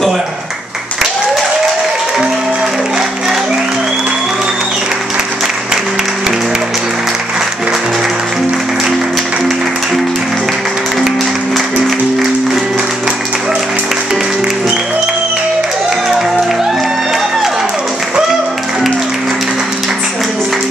rồi ạ.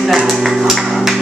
Thank you.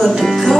but the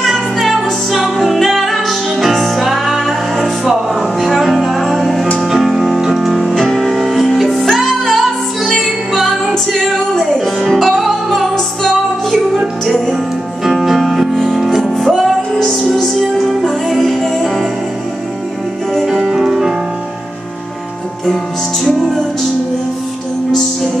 There's too much left unsaid.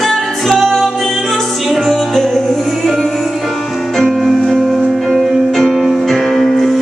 That it's all in a single day.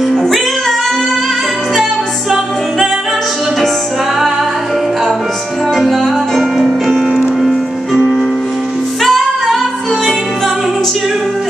I realized there was something that I should decide. I was paralyzed. Fell asleep until